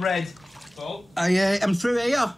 red. Oh. I, uh, I'm through here. All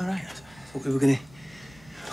right. I thought we were gonna.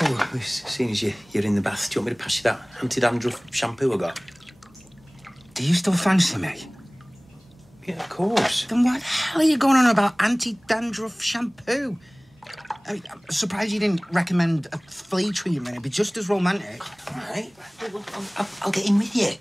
Oh, well, seeing as you, you're in the bath, do you want me to pass you that anti-dandruff shampoo I got? Do you still fancy me? Yeah, of course. Then what the hell are you going on about anti-dandruff shampoo? I mean, I'm surprised you didn't recommend a flea treatment. It'd be just as romantic. All right. I'll, I'll, I'll get in with you.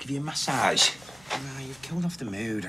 Give you a massage. No, you've killed off the mood.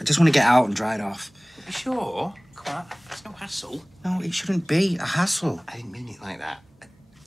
I just want to get out and dry it off. You sure? Come on. It's no hassle. No, it shouldn't be a hassle. I didn't mean it like that.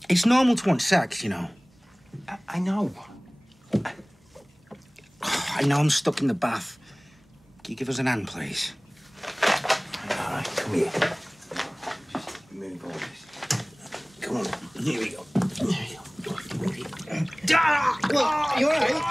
It's normal to want sex, you know. I, I know. I know I'm stuck in the bath. Can you give us an hand, please? All right, come here. Just move all this. Come on. Here we go. Here we go. Ah! Well, you all right?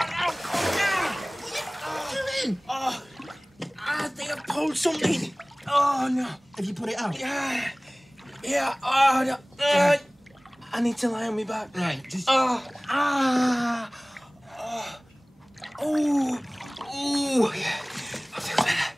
Oh, I think I pulled something. Oh, no. Have you put it out? Yeah. Yeah. Oh, no. Uh, I need to lie on my back. Right, just... Oh. Ah. Oh. Oh. Oh. Yeah. I feel better.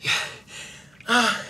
Yeah. Ah.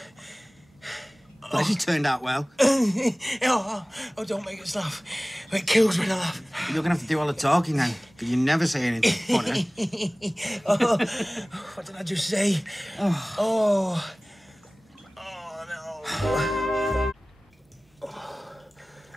Glad you turned out well. oh, oh, don't make us laugh. It kills when I laugh. You're gonna have to do all the talking then, because you never say anything funny. oh, what did I just say? Oh. Oh. Oh, no.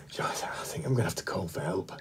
Joyce, I think I'm gonna have to call for help.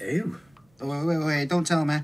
Ew. Oh, wait, wait, wait, don't tell me.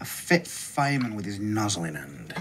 A fit fireman with his nozzle in hand.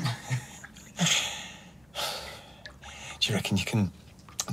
Do you reckon you can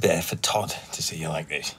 bear for Todd to see you like this?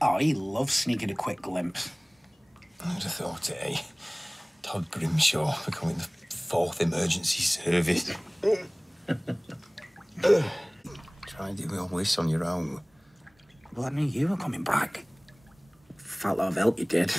Oh, he loves sneaking a quick glimpse. I would have thought it, eh? Todd Grimshaw becoming the fourth emergency service. Try and do all this on your own. Well, I knew you were coming back. Felt lot of help you did.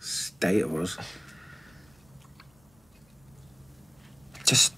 State of us. Just.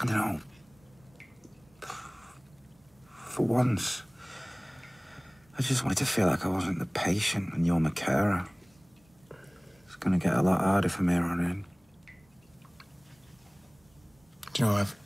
I don't know. For once, I just wanted to feel like I wasn't the patient and you're my carer. It's gonna get a lot harder from here on in. Do you know, I've,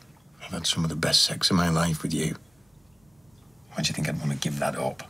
I've had some of the best sex of my life with you. Why do you think I'd want to give that up?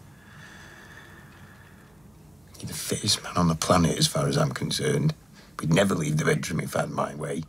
You're the fittest man on the planet as far as I'm concerned. We'd never leave the bedroom if I had my way.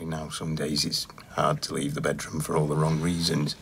Now some days it's hard to leave the bedroom for all the wrong reasons.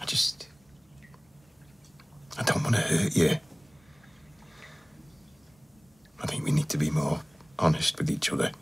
I just. I don't want to hurt you. I think we need to be more honest with each other.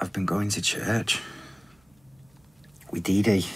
I've been going to church with Dee Dee.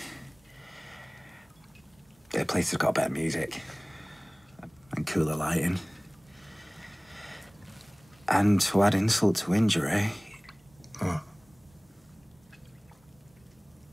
Their place has got better music and cooler lighting. And to add insult to injury, What?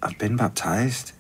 I've been baptized.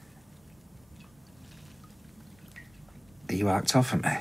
Are you act off at me?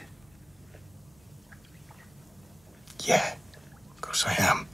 Yeah, of course I am.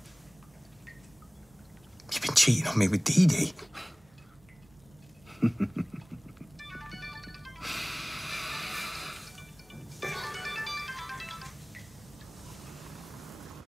You've been cheating on me with Dee Dee.